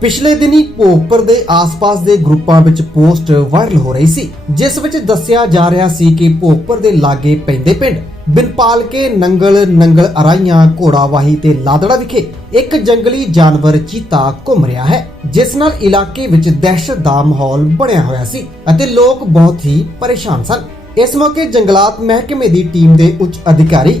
ਪਿਛਲੇ ਦਿਨੀ ਭੋਗਪੁਰ ਦੇ ਆਸ-ਪਾਸ ਦੇ ਗਰੁੱਪਾਂ ਵਿੱਚ ਪੋਸਟ ਵਾਇਰਲ ਹੋ ਰਹੀ ਸੀ, ਜਿਸ ਵਿੱਚ ਦੱਸਿਆ ਜਾ ਰਿਹਾ ਸੀ ਕਿ ਭੋਪਰ ਦੇ ਲਾਗੇ ਪੈਂਦੇ ਪਿੰਡ ਬਿਨਪਾਲ ਕੇ ਨੰਗਲ ਨੰਗਲ ਅਰਾਈਆਂ ਘੋੜਾਵਾਹੀ ਤੇ ਲਾਦੜਾ ਵਿਖੇ ਇੱਕ ਜੰਗਲੀ ਜਾਨਵਰ ਚੀਤਾ ਘੁੰਮ ਰਿਹਾ ਹੈ, ਜਿਸ ਨਾਲ ਇਲਾਕੇ ਵਿੱਚ ਦਹਿਸ਼ਤ ਦਾ ਮਾਹੌਲ ਬਣਿਆ ਹੋਇਆ ਸੀ ਅਤੇ ਲੋਕ ਬਹੁਤ ਹੀ ਪਰੇਸ਼ਾਨ ਸਨ। ਇਸ ਮੌਕੇ ਜੰਗਲਾਤ ਮਹਿਕਮੇ ਦੀ ਟੀਮ ਦੇ ਉੱਚ ਅਧਿਕਾਰੀ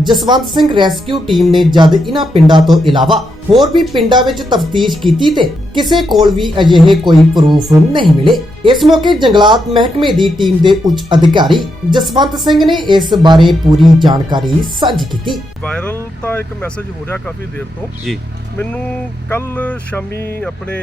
ਜਸਵੰਤ ਸਿੰਘ ਰੈਸਕਿਊ ਟੀਮ ਨੇ ਜਦ ਇਨ੍ਹਾਂ ਪਿੰਡਾਂ ਤੋਂ ਇਲਾਵਾ ਹੋਰ ਵੀ ਪਿੰਡਾਂ ਵਿੱਚ ਤਫਤੀਸ਼ ਕੀਤੀ ਤੇ ਕਿਸੇ ਕੋਲ ਵੀ ਅਜਿਹੇ ਕੋਈ ਪ੍ਰੂਫ ਨਹੀਂ ਮਿਲੇ। ਇਸ ਮੌਕੇ ਜੰਗਲਾਤ ਮਹਿਕਮੇ ਦੀ ਟੀਮ ਦੇ ਉੱਚ ਅਧਿਕਾਰੀ ਜਸਵੰਤ ਸਿੰਘ ਨੇ ਇਸ ਬਾਰੇ ਪੂਰੀ ਜਾਣਕਾਰੀ ਸਾਂਝੀ ਕੀਤੀ। ਵਾਇਰਲ ਤਾਂ ਇੱਕ ਮੈਸੇਜ ਹੋ ਰਿਹਾ ਕਾਫੀ ਦੇਰ ਤੋਂ। ਜੀ। ਮੈਨੂੰ ਕੱਲ ਸ਼ਾਮੀ ਆਪਣੇ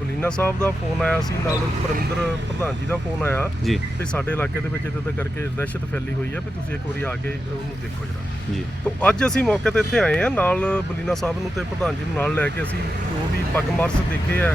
ਬਲੀਨਾ ਸਾਹਿਬ ਦਾ ਫੋਨ ਆਇਆ ਸੀ ਨਾਲ ਪਰਿੰਦਰ ਪ੍ਰਧਾਨ ਜੀ ਦਾ ਫੋਨ ਆਇਆ। ਜੀ। ਤੇ ਸਾਡੇ ਇਲਾਕੇ ਦੇ ਵਿੱਚ ਇਦਾਂ ਕਰਕੇ ਦਹਿਸ਼ਤ ਫੈਲੀ ਹੋਈ ਹੈ ਵੀ ਤੁਸੀਂ ਇੱਕ ਵਾਰੀ ਆ ਕੇ ਉਹਨੂੰ ਦੇਖੋ ਜਰਾ। ਜੀ। ਤੋਂ ਅੱਜ ਅਸੀਂ ਮੌਕੇ ਤੇ ਇੱਥੇ ਆਏ ਆ ਨਾਲ ਬਲੀਨਾ ਸਾਹਿਬ ਨੂੰ ਤੇ ਪ੍ਰਧਾਨ ਜੀ ਨੂੰ ਨਾਲ ਲੈ ਕੇ ਅਸੀਂ ਜੋ ਵੀ ਪੱਗ ਮਾਰਸ ਦੇਖੇ ਆ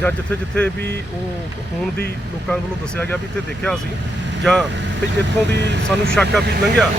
ਜਾਂ ਜਿੱਥੇ ਜਿੱਥੇ ਵੀ ਉਹ ਖੂਨ ਦੀ ਲੋਕਾਂ ਵੱਲੋਂ ਦੱਸਿਆ ਗਿਆ ਵੀ ਇੱਥੇ ਦੇਖਿਆ ਅਸੀਂ ਜਾਂ ਵੀ ਇੱਥੋਂ ਦੀ ਸਾਨੂੰ ਸ਼ੱਕ ਆ ਵੀ ਲੰਘਿਆ।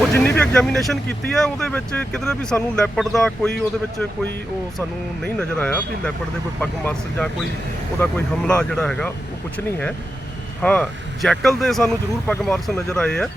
ਉਹ ਜਿੰਨੀ ਵੀ ਐਗਜ਼ਾਮੀਨੇਸ਼ਨ ਕੀਤੀ ਹੈ ਉਹਦੇ ਵਿੱਚ ਕਿਧਰੇ ਵੀ ਸਾਨੂੰ ਲੈਪਰਡ ਦਾ ਕੋਈ, ਉਹਦੇ ਵਿੱਚ ਕੋਈ ਉਹ ਸਾਨੂੰ ਨਹੀਂ ਨਜ਼ਰ ਆਇਆ ਵੀ ਲੈਪਰਡ ਦੇ ਕੋਈ ਪੱਗ ਮਾਰਸ ਜਾਂ ਕੋਈ ਉਹਦਾ ਕੋਈ ਹਮਲਾ ਜਿਹੜਾ ਹੈਗਾ, ਉਹ ਕੁਝ ਨਹੀਂ ਹੈ। ਹਾਂ, ਜੈਕਲ ਦੇ ਸਾਨੂੰ ਜ਼ਰੂਰ ਪੱਗ ਮਾਰਸ ਨਜ਼ਰ ਆਏ ਆ।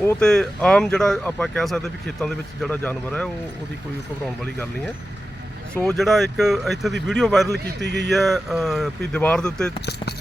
ਉਹ ਤੇ ਆਮ ਜਿਹੜਾ ਆਪਾਂ ਕਹਿ ਸਕਦੇ ਵੀ ਖੇਤਾਂ ਦੇ ਵਿੱਚ ਜਿਹੜਾ ਜਾਨਵਰ ਹੈ, ਉਹ ਉਹਦੀ ਕੋਈ ਘਬਰਾਉਣ ਵਾਲੀ ਗੱਲ ਨਹੀਂ ਹੈ। ਸੋ ਜਿਹੜਾ ਇੱਕ ਇੱਥੇ ਦੀ ਵੀਡੀਓ ਵਾਇਰਲ ਕੀਤੀ ਗਈ ਹੈ ਵੀ ਦੀਵਾਰ ਦੇ ਉੱਤੇ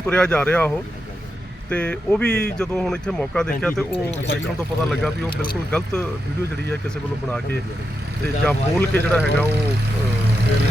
ਤੁਰਿਆ ਜਾ ਰਿਹਾ ਉਹ, ਤੇ ਉਹ ਵੀ ਜਦੋਂ ਹੁਣ ਇੱਥੇ ਮੌਕਾ ਦੇਖਿਆ ਤੇ ਉਹ ਦੇਖਣ ਤੋਂ ਪਤਾ ਲੱਗਾ ਵੀ ਉਹ ਬਿਲਕੁਲ ਗਲਤ ਵੀਡੀਓ ਜਿਹੜੀ ਹੈ ਕਿਸੇ ਵੱਲੋਂ ਬਣਾ ਕੇ ਤੇ ਜਾਂ ਬੋਲ ਕੇ ਜਿਹੜਾ ਹੈਗਾ ਉਹ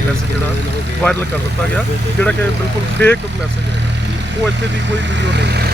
ਮੈਸੇਜ ਜਿਹੜਾ ਵਾਇਰਲ ਕਰ ਦਿੱਤਾ ਗਿਆ, ਜਿਹੜਾ ਕਿ ਬਿਲਕੁਲ ਫੇਕ ਮੈਸੇਜ ਹੈਗਾ। ਉਹ ਇੱਥੇ ਦੀ ਕੋਈ ਵੀਡੀਓ ਨਹੀਂ। ਹੈ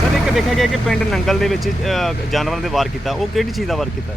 ਸਰ ਇੱਕ ਦੇਖਿਆ ਗਿਆ ਕਿ ਪਿੰਡ ਨੰਗਲ ਦੇ ਵਿੱਚ ਜਾਨਵਰਾਂ ਦੇ ਵਾਰ ਕੀਤਾ ਉਹ ਕਿਹੜੀ ਚੀਜ਼ ਦਾ ਵਾਰ ਕੀਤਾ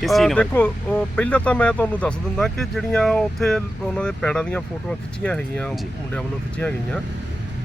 ਕਿਸ ਅਹ ਚੀਜ਼ ਨੇ ਵਾਰ ਦੇਖੋ ਉਹ ਪਹਿਲਾਂ ਤਾਂ ਮੈਂ ਤੁਹਾਨੂੰ ਦੱਸ ਦਿੰਦਾ ਕਿ ਜਿਹੜੀਆਂ ਉੱਥੇ ਉਹਨਾਂ ਦੇ ਪੈੜਾਂ ਦੀਆਂ ਫੋਟੋਆਂ ਖਿੱਚੀਆਂ ਹੈਗੀਆਂ ਜੀ। ਮੁੰਡਿਆਂ ਵੱਲੋਂ ਖਿੱਚੀਆਂ ਗਈਆਂ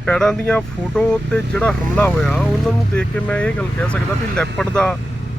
ਪੈੜਾਂ ਦੀਆਂ ਫੋਟੋ ਤੇ ਜਿਹੜਾ ਹਮਲਾ ਹੋਇਆ ਉਹਨਾਂ ਨੂੰ ਦੇਖ ਕੇ ਮੈਂ ਇਹ ਗੱਲ ਕਹਿ ਸਕਦਾ ਵੀ ਲੈਪੜ ਦਾ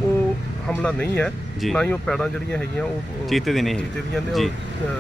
ਉਹ ਹਮਲਾ ਨਹੀਂ ਹੈ ਜੀ। ਨਾ ਹੀ ਉਹ ਪੈੜਾਂ ਜਿਹੜੀਆਂ ਹੈਗੀਆਂ ਉਹ ਉਹ ਚੀਤੇ ਦੇ ਨਹੀਂ ਚੀਤੇ ਦੀਆਂ ਨੇ ਜੀ।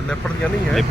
ਲੈਪੜ ਦੀਆਂ ਨਹੀਂ ਹੈ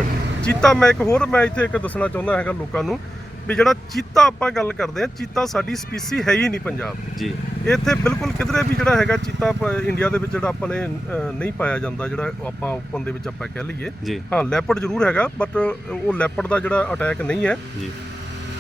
ਚੀਤਾ ਮੈਂ ਇੱਕ ਹੋਰ ਮੈਂ ਇੱਥੇ ਇੱਕ ਦੱਸਣਾ ਚਾਹੁੰਦਾ ਹੈਗਾ ਲੋਕਾਂ ਨੂੰ ਵੀ ਜਿਹੜਾ ਚੀਤਾ ਆਪਾਂ ਗੱਲ ਕਰਦੇ ਆ ਚੀਤਾ ਸਾਡੀ ਸਪੀਸੀ ਹੈ ਹੀ ਨਹੀਂ ਪੰਜਾਬ ਦੀ। ਜੀ। ਇੱਥੇ ਬਿਲਕੁਲ ਕਿਧਰੇ ਵੀ ਜਿਹੜਾ ਹੈਗਾ ਚੀਤਾ ਇੰਡੀਆ ਦੇ ਵਿੱਚ ਜਿਹੜਾ ਆਪਾਂ ਨੇ ਨਹੀਂ ਪਾਇਆ ਜਾਂਦਾ ਜਿਹੜਾ ਆਪਾਂ ਓਪਨ ਦੇ ਵਿੱਚ ਆਪਾਂ ਕਹਿ ਲਈਏ। ਹਾਂ ਲੈਪਰਡ ਜ਼ਰੂਰ ਹੈਗਾ ਬਟ ਉਹ ਲੈਪਰਡ ਦਾ ਜਿਹੜਾ ਅਟੈਕ ਨਹੀਂ ਹੈ। ਜੀ।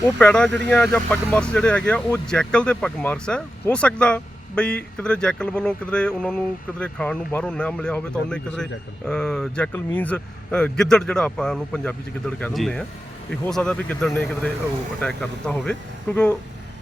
ਉਹ ਪੈੜਾਂ ਜਿਹੜੀਆਂ ਜਾਂ ਪੱਗ ਮਾਰਸ ਜਿਹੜੇ ਹੈਗੇ ਆ ਉਹ ਜੈਕਲ ਦੇ ਪੱਗ ਮਾਰਸ ਹੈ। ਹੋ ਸਕਦਾ ਬਈ ਕਿਧਰੇ ਜੈਕਲ ਵੱਲੋਂ ਕਿਧਰੇ ਉਹਨਾਂ ਨੂੰ ਕਿਧਰੇ ਖਾਣ ਨੂੰ ਬਾਹਰੋਂ ਨਾ ਮਿਲਿਆ ਹੋਵੇ ਤਾਂ ਉਹਨੇ ਕਿਧਰੇ ਜੈਕਲ ਮੀਨਸ ਗਿੱਦੜ ਜਿਹੜਾ ਆਪਾਂ ਉਹਨੂੰ ਪੰਜਾਬੀ ਚ ਗਿੱਦੜ ਕਹਿ ਦਿੰਦੇ ਆ। ਇਹ ਹੋ ਸਕਦਾ ਵੀ ਗਿੱਦੜ ਨੇ ਕਿਧਰੇ ਉਹ ਅਟੈਕ ਕਰ ਦਿੱਤਾ ਹੋਵੇ ਕਿਉਂਕਿ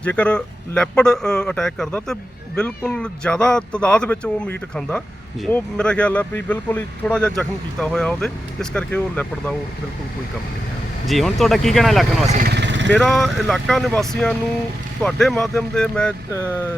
ਜੇਕਰ ਲੈਪਰਡ ਅਟੈਕ ਕਰਦਾ ਤੇ ਬਿਲਕੁਲ ਜ਼ਿਆਦਾ ਤਾਦਾਦ ਵਿੱਚ ਉਹ ਮੀਟ ਖਾਂਦਾ। ਉਹ ਮੇਰਾ ਖਿਆਲ ਹੈ ਵੀ ਬਿਲਕੁਲ ਹੀ ਥੋੜਾ ਜਿਹਾ ਜ਼ਖਮ ਕੀਤਾ ਹੋਇਆ ਉਹਦੇ ਇਸ ਕਰਕੇ ਉਹ ਲੈਪਰਡ ਦਾ ਉਹ ਬਿਲਕੁਲ ਕੋਈ ਕੰਮ ਨਹੀਂ ਹੈ ਜੀ ਹੁਣ ਤੁਹਾਡਾ ਕੀ ਕਹਿਣਾ ਇਲਾਕਾ ਨਿਵਾਸੀ? ਮੇਰਾ ਇਲਾਕਾ ਨਿਵਾਸੀਆਂ ਨੂੰ ਤੁਹਾਡੇ ਮਾਧਿਅਮ ਦੇ ਮੈਂ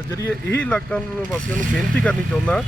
ਜਰੀਏ ਇਹੀ ਇਲਾਕਾ ਨਿਵਾਸੀਆਂ ਨੂੰ ਬੇਨਤੀ ਕਰਨੀ ਚਾਹੁੰਦਾ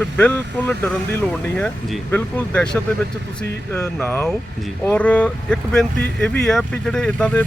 ਕਿ ਬਿਲਕੁਲ ਡਰਨ ਦੀ ਲੋੜ ਨਹੀਂ ਹੈ। ਬਿਲਕੁਲ ਦਹਿਸ਼ਤ ਦੇ ਵਿੱਚ ਤੁਸੀਂ ਨਾ ਆਓ। ਔਰ ਇੱਕ ਬੇਨਤੀ ਇਹ ਵੀ ਹੈ ਵੀ ਜਿਹੜੇ ਇਦਾਂ ਦੇ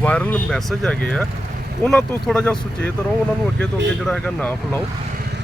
ਵਾਇਰਲ ਮੈਸੇਜ ਹੈਗੇ ਆ ਉਹਨਾਂ ਤੋਂ ਥੋੜਾ ਜਿਹਾ ਸੁਚੇਤ ਰਹੋ ਉਹਨਾਂ ਨੂੰ ਅੱਗੇ ਤੋਂ ਅੱਗੇ ਜਿਹੜਾ ਹੈਗਾ ਨਾ ਫੈਲਾਓ।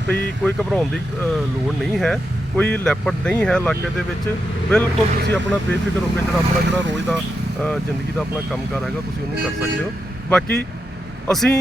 ਵੀ ਕੋਈ ਘਬਰਾਉਣ ਦੀ ਲੋੜ ਨਹੀਂ ਹੈ ਕੋਈ ਲੈਪਰਡ ਨਹੀਂ ਹੈ ਇਲਾਕੇ ਦੇ ਵਿੱਚ। ਬਿਲਕੁਲ ਤੁਸੀਂ ਆਪਣਾ ਬੇਫਿਕਰ ਹੋ ਕੇ ਜਿਹੜਾ ਆਪਣਾ ਜਿਹੜਾ ਰੋਜ਼ ਦਾ ਜ਼ਿੰਦਗੀ ਦਾ ਆਪਣਾ ਕੰਮਕਾਰ ਹੈਗਾ ਤੁਸੀਂ ਉਹਨੂੰ ਕਰ ਸਕਦੇ ਹੋ। ਬਾਕੀ ਅਸੀਂ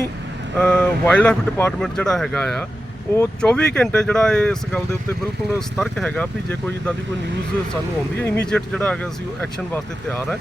ਵਾਈਲਡ ਲਾਈਫ ਡਿਪਾਰਟਮੈਂਟ ਜਿਹੜਾ ਹੈਗਾ ਆ ਉਹ 24 ਘੰਟੇ ਜਿਹੜਾ ਇਹ ਇਸ ਗੱਲ ਦੇ ਉੱਤੇ ਬਿਲਕੁਲ ਸਤਰਕ ਹੈਗਾ ਵੀ ਜੇ ਕੋਈ ਇਦਾਂ ਦੀ ਕੋਈ ਨਿਊਜ਼ ਸਾਨੂੰ ਆਉਂਦੀ ਹੈ ਇਮੀਡੀਏਟ ਜਿਹੜਾ ਹੈਗਾ ਅਸੀਂ ਐਕਸ਼ਨ ਵਾਸਤੇ ਤਿਆਰ ਹੈ।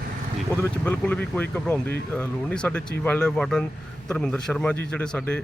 ਉਹਦੇ ਵਿੱਚ ਬਿਲਕੁਲ ਵੀ ਕੋਈ ਘਬਰਾਉਣ ਦੀ ਲੋੜ ਨਹੀਂ। ਸਾਡੇ chief wild warden Dharminder Sharma ji ਜਿਹੜੇ ਸਾਡੇ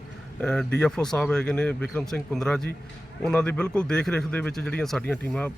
ਡੀਐਫਓ ਸਾਹਿਬ ਹੈਗੇ ਨੇ ਵਿਕਰਮ ਸਿੰਘ ਕੁੰਦਰਾ ਜੀ ਉਹਨਾਂ ਦੀ ਬਿਲਕੁਲ ਦੇਖ ਰੇਖ ਦੇ ਵਿੱਚ ਜਿਹੜੀਆਂ ਸਾਡੀਆਂ ਟੀਮਾਂ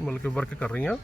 ਮਤਲਬ ਕਿ ਵਰਕ ਕਰ ਰਹੀਆਂ।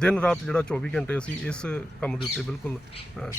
ਦਿਨ ਰਾਤ ਜਿਹੜਾ 24 ਘੰਟੇ ਅਸੀਂ ਇਸ ਕੰਮ ਦੇ ਉੱਤੇ ਬਿਲਕੁਲ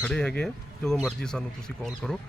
ਖੜੇ ਹੈਗੇ ਆ ਜਦੋਂ ਮਰਜ਼ੀ ਸਾਨੂੰ ਤੁਸੀਂ ਕਾਲ ਕਰੋ।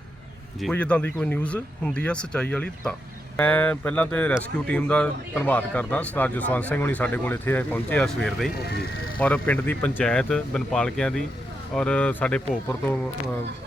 ਕੋਈ ਇਦਾਂ ਦੀ ਕੋਈ ਨਿਊਜ਼ ਹੁੰਦੀ ਆ ਸਚਾਈ ਵਾਲੀ ਤਾਂ। ਮੈਂ ਪਹਿਲਾਂ ਤੇ ਰੈਸਕਿਊ ਟੀਮ ਦਾ ਧੰਨਵਾਦ ਕਰਦਾ। ਸਰਦਾਰ ਜਸਵੰਤ ਸਿੰਘ ਹੁਣੀ ਸਾਡੇ ਕੋਲ ਇੱਥੇ ਪਹੁੰਚੇ ਆ ਸਵੇਰ ਦੇ ਹੀ। ਔਰ ਪਿੰਡ ਦੀ ਪੰਚਾਇਤ ਬਨਪਾਲਕਿਆਂ ਦੀ ਔਰ ਸਾਡੇ ਭੋਗਪੁਰ ਤੋਂ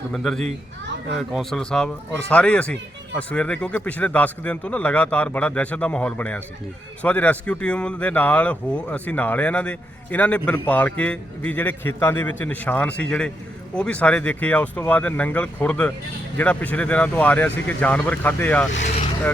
ਰਮਿੰਦਰ ਜੀ ਕੌਂਸਲਰ ਸਾਹਿਬ ਔਰ ਸਾਰੇ ਅਸੀਂ ਸਵੇਰ ਦੇ ਕਿਉਂਕਿ ਪਿਛਲੇ 10 ਕੁ ਦਿਨ ਤੋਂ ਨਾ ਲਗਾਤਾਰ ਬੜਾ ਦਹਿਸ਼ਤ ਦਾ ਮਾਹੌਲ ਬਣਿਆ ਸੀ। ਸੋ ਅੱਜ ਰੈਸਕਿਊ ਟੀਮ ਦੇ ਨਾਲ ਹੋ ਅਸੀਂ ਨਾਲ ਇਹਨਾਂ ਦੇ। ਇਹਨਾਂ ਨੇ ਬਨਪਾਲ ਕੇ ਵੀ ਜਿਹੜੇ ਖੇਤਾਂ ਦੇ ਵਿੱਚ ਨਿਸ਼ਾਨ ਸੀ ਜਿਹੜੇ ਉਹ ਵੀ ਸਾਰੇ ਦੇਖੇ ਆ। ਉਸ ਤੋਂ ਬਾਅਦ ਨੰਗਲ ਖੁਰਦ ਜਿਹੜਾ ਪਿਛਲੇ ਦਿਨਾਂ ਤੋਂ ਆ ਰਿਹਾ ਸੀ ਕਿ ਜਾਨਵਰ ਖਾਦੇ ਆ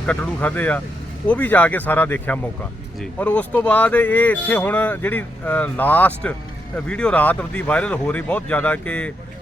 ਕਟੜੂ ਖਾਦੇ ਆ ਉਹ ਵੀ ਜਾ ਕੇ ਸਾਰਾ ਦੇਖਿਆ ਮੌਕਾ। ਜੀ। ਔਰ ਉਸ ਤੋਂ ਬਾਅਦ ਇਹ ਇੱਥੇ ਹੁਣ ਜਿਹੜੀ ਲਾਸਟ ਵੀਡੀਓ ਰਾਤ ਦੀ ਵਾਇਰਲ ਹੋ ਰਹੀ ਬਹੁਤ ਜ਼ਿਆਦਾ ਕਿ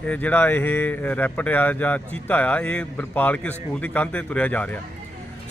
ਇਹ ਜਿਹੜਾ ਇਹ ਰੈਪਟ ਆ ਜਾਂ ਚੀਤਾ ਆ ਇਹ ਬਰਪਾਲ ਕੇ ਸਕੂਲ ਦੀ ਕੰਧ ਤੇ ਤੁਰਿਆ ਜਾ ਰਿਹਾ।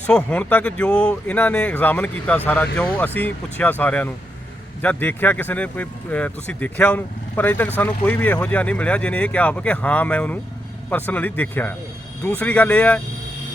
ਸੋ ਹੁਣ ਤੱਕ ਜੋ ਇਹਨਾਂ ਨੇ ਐਗਜ਼ਾਮਨ ਕੀਤਾ ਸਾਰਾ ਜੋ ਅਸੀਂ ਪੁੱਛਿਆ ਸਾਰਿਆਂ ਨੂੰ ਜਾਂ ਦੇਖਿਆ ਕਿਸੇ ਨੇ ਕੋਈ ਅਹ, ਤੁਸੀਂ ਦੇਖਿਆ ਉਹਨੂੰ? ਪਰ ਅਜੇ ਤੱਕ ਸਾਨੂੰ ਕੋਈ ਵੀ ਇਹੋ ਜਿਹਾ ਨਹੀਂ ਮਿਲਿਆ ਜਿਹਨੇ ਇਹ ਕਿਹਾ ਹੋਵੇ ਕਿ ਹਾਂ ਮੈਂ ਉਹਨੂੰ ਪਰਸਨਲੀ ਦੇਖਿਆ ਆ। ਦੂਸਰੀ ਗੱਲ ਇਹ ਹੈ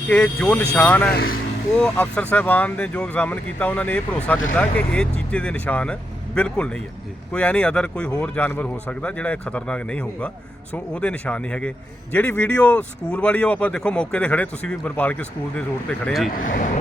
ਕਿ ਜੋ ਨਿਸ਼ਾਨ ਹੈ ਉਹ ਅਫਸਰ ਸਾਹਿਬਾਨ ਨੇ ਜੋ ਐਗਜ਼ਾਮਨ ਕੀਤਾ ਉਹਨਾਂ ਨੇ ਇਹ ਭਰੋਸਾ ਦਿੱਤਾ ਕਿ ਇਹ ਚੀਤੇ ਦੇ ਨਿਸ਼ਾਨ ਬਿਲਕੁਲ ਨਹੀਂ ਹੈ। ਕੋਈ ਐਨੀ ਅਦਰ ਕੋਈ ਹੋਰ ਜਾਨਵਰ ਹੋ ਸਕਦਾ ਜਿਹੜਾ ਇਹ ਖਤਰਨਾਕ ਨਹੀਂ ਹੋਊਗਾ। ਸੋ ਉਹਦੇ ਨਿਸ਼ਾਨ ਨਹੀਂ ਹੈਗੇ। ਜਿਹੜੀ ਵੀਡੀਓ ਸਕੂਲ ਵਾਲੀ ਆ, ਉਹ ਆਪਾਂ ਦੇਖੋ ਮੌਕੇ ਤੇ ਖੜੇ ਤੁਸੀਂ ਵੀ ਬਰਪਾਲ ਕੇ ਸਕੂਲ ਦੇ ਰੋਡ ਤੇ ਖੜੇ ਆ।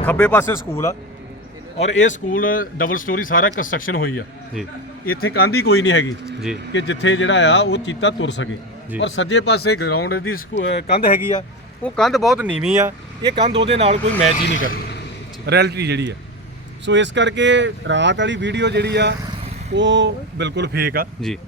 ਖੱਬੇ ਪਾਸੇ ਸਕੂਲ ਆ। ਔਰ ਇਹ ਸਕੂਲ ਡਬਲ ਸਟੋਰੀ ਸਾਰਾ ਕੰਸਟਰਕਸ਼ਨ ਹੋਈ ਆ। ਜੀ। ਇੱਥੇ ਕੰਧ ਹੀ ਕੋਈ ਨਹੀਂ ਹੈਗੀ ਜੀ। ਕਿ ਜਿੱਥੇ ਜਿਹੜਾ ਆ ਉਹ ਚੀਤਾ ਤੁਰ ਸਕੇ। ਔਰ ਸੱਜੇ ਪਾਸੇ ਗਰਾਊਂਡ ਦੀ ਕੰਧ ਹੈਗੀ ਆ। ਉਹ ਕੰਧ ਬਹੁਤ ਨੀਵੀਂ ਆ। ਇਹ ਕੰਧ ਉਹਦੇ ਨਾਲ ਕੋਈ ਮੈਚ ਹੀ ਨਹੀਂ ਕਰਦੀ। ਰਿਐਲਿਟੀ ਜਿਹੜੀ ਆ। ਸੋ ਇਸ ਕਰਕੇ ਰਾਤ ਵਾਲੀ ਵੀਡੀਓ ਜਿਹੜੀ ਆ ਉਹ ਬਿਲਕੁਲ ਫੇਕ ਆ। ਜੀ।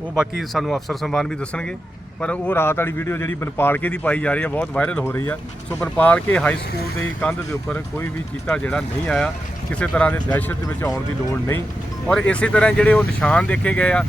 ਉਹ ਬਾਕੀ ਸਾਨੂੰ ਅਫਸਰ ਸਨਮਾਨ ਵੀ ਦੱਸਣਗੇ। ਪਰ ਉਹ ਰਾਤ ਵਾਲੀ ਵੀਡੀਓ ਜਿਹੜੀ ਬਨਪਾਲਕੇ ਦੀ ਪਾਈ ਜਾ ਰਹੀ ਹੈ ਬਹੁਤ ਵਾਇਰਲ ਹੋ ਰਹੀ ਆ। ਸੋ ਬਨਪਾਲਕੇ ਹਾਈ ਸਕੂਲ ਦੀ ਕੰਧ ਦੇ ਉੱਪਰ ਕੋਈ ਵੀ ਚੀਤਾ ਜਿਹੜਾ ਨਹੀਂ ਆਇਆ। ਕਿਸੇ ਤਰ੍ਹਾਂ ਦੇ ਦਹਿਸ਼ਤ ਦੇ ਵਿੱਚ ਆਉਣ ਦੀ ਲੋੜ ਨਹੀਂ। ਔਰ ਇਸੇ ਤਰ੍ਹਾਂ ਜਿਹੜੇ ਉਹ ਨਿਸ਼ਾਨ ਦੇਖੇ ਗਏ ਆ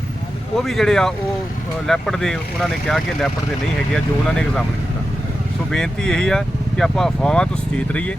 ਉਹ ਵੀ ਜਿਹੜੇ ਆ ਉਹ ਅ, ਦੇ ਉਹਨਾਂ ਨੇ ਕਿਹਾ ਕਿ ਲੈਪੜ ਦੇ ਨਹੀਂ ਹੈਗੇ ਆ ਜੋ ਉਹਨਾਂ ਨੇ ਐਗਜ਼ਾਮਨ ਕੀਤਾ। ਸੋ ਬੇਨਤੀ ਇਹੀ ਆ ਕਿ ਆਪਾਂ ਅਫਵਾਹਾਂ ਤੋਂ ਸੁਚੇਤ ਰਹੀਏ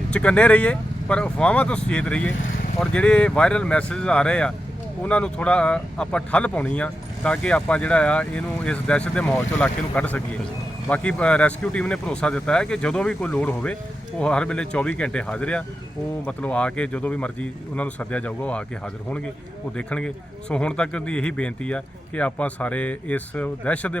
ਚੁਕੰਨੇ ਰਹੀਏ ਪਰ ਅਫਵਾਹਾਂ ਤੋਂ ਸੁਚੇਤ ਰਹੀਏ। ਔਰ ਜਿਹੜੇ ਵਾਇਰਲ ਮੈਸੇਜ ਆ ਰਹੇ ਆ ਉਹਨਾਂ ਨੂੰ ਥੋੜਾ ਆਪਾਂ ਠੱਲ ਪਾਉਣੀ ਆ ਤਾਂ ਕਿ ਆਪਾਂ ਜਿਹੜਾ ਆ ਇਹਨੂੰ ਇਸ ਦਹਿਸ਼ਤ ਦੇ ਮਾਹੌਲ ਚੋਂ ਇਲਾਕੇ ਨੂੰ ਕੱਢ ਸਕੀਏ। ਬਾਕੀ ਰੈਸਕਿਊ ਟੀਮ ਨੇ ਭਰੋਸਾ ਦਿੱਤਾ ਹੈ ਕਿ ਜਦੋਂ ਵੀ ਕੋਈ ਲੋੜ ਹੋਵੇ, ਉਹ ਹਰ ਵੇਲੇ 24 ਘੰਟੇ ਹਾਜ਼ਰ ਆ। ਉਹ ਮਤਲਬ ਆ ਕੇ ਜਦੋਂ ਵੀ ਮਰਜ਼ੀ ਉਹਨਾਂ ਨੂੰ ਸੱਦਿਆ ਜਾਊਗਾ, ਉਹ ਆ ਕੇ ਹਾਜ਼ਰ ਹੋਣਗੇ, ਉਹ ਦੇਖਣਗੇ। ਸੋ ਹੁਣ ਤੱਕ ਦੀ ਇਹੀ ਬੇਨਤੀ ਆ ਕਿ ਆਪਾਂ ਸਾਰੇ ਇਸ ਦਹਿਸ਼ਤ ਦੇ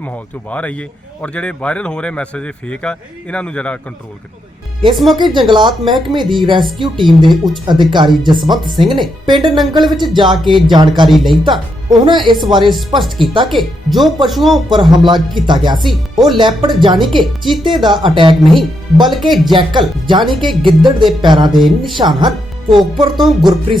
ਮਾਹੌਲ ਚੋਂ ਬਾਹਰ ਆਈਏ ਔਰ ਜਿਹੜੇ ਵਾਇਰਲ ਹੋ ਰਹੇ ਮੈਸੇਜ ਫੇਕ ਆ, ਇਹਨਾਂ ਨੂੰ ਜਿਹੜਾ ਕੰਟਰੋਲ ਕਰੀਏ। ਇਸ ਮੌਕੇ ਜੰਗਲਾਤ ਮਹਿਕਮੇ ਦੀ ਰੈਸਕਿਊ ਟੀਮ ਦੇ ਉੱਚ ਅਧਿਕਾਰੀ ਜਸਵੰਤ ਸਿੰਘ ਨੇ ਪਿੰਡ ਨੰਗਲ ਵਿੱਚ ਜਾ ਕੇ ਜਾਣਕਾਰੀ ਲਈ ਤਾਂ ਉਹਨਾਂ ਇਸ ਬਾਰੇ ਸਪਸ਼ਟ ਕੀਤਾ ਕਿ ਜੋ ਪਸ਼ੂਆਂ ਉੱਪਰ ਹਮਲਾ ਕੀਤਾ ਗਿਆ ਸੀ, ਉਹ ਲੈਪੜ ਜਾਨੀ ਕਿ ਚੀਤੇ ਦਾ ਅਟੈਕ ਨਹੀਂ, ਬਲਕਿ ਜੈਕਲ ਜਾਨੀ ਕਿ ਗਿੱਦੜ ਦੇ ਪੈਰਾਂ ਦੇ ਨਿਸ਼ਾਨ ਹਨ। ਭੋਗਪੁਰ ਤੋਂ ਗੁਰਪ੍ਰੀਤ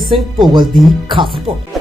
ਸਿੰਘ ਭੋਗਲ ਦੀ ਖਾਸ ਰਿਪੋਰਟ।